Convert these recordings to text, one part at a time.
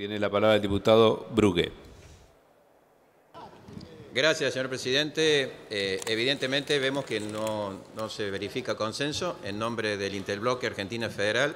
Tiene la palabra el diputado Brugue. Gracias, señor presidente. Eh, evidentemente vemos que no, se verifica consenso. En nombre del Interbloque Argentina Federal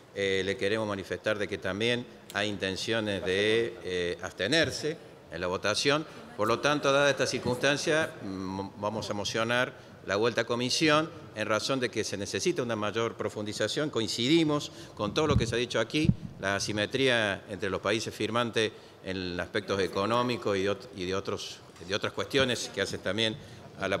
eh, le queremos manifestar de que también hay intenciones de eh, abstenerse en la votación. Por lo tanto, dada esta circunstancia, mm, vamos a mocionar la vuelta a comisión en razón de que se necesita una mayor profundización. Coincidimos con todo lo que se ha dicho aquí, la asimetría entre los países firmantes en aspectos económicos y de, otros, de otras cuestiones que hacen también a la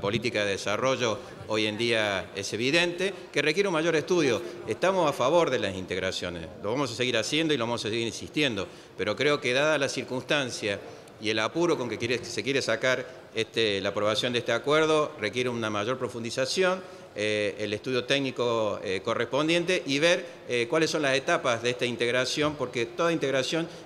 política de desarrollo hoy en día es evidente, que requiere un mayor estudio. Estamos a favor de las integraciones, lo vamos a seguir haciendo y lo vamos a seguir insistiendo, pero creo que dada la circunstancia y el apuro con que se quiere sacar este, la aprobación de este acuerdo requiere una mayor profundización, eh, el estudio técnico eh, correspondiente y ver eh, cuáles son las etapas de esta integración, porque toda integración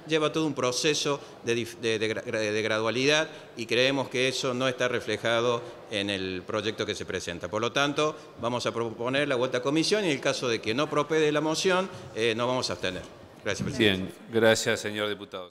lleva todo un proceso de, gradualidad y creemos que eso no está reflejado en el proyecto que se presenta. Por lo tanto, vamos a proponer la vuelta a comisión y en el caso de que no propede la moción, no vamos a abstener. Gracias, presidente. Bien, gracias, señor diputado.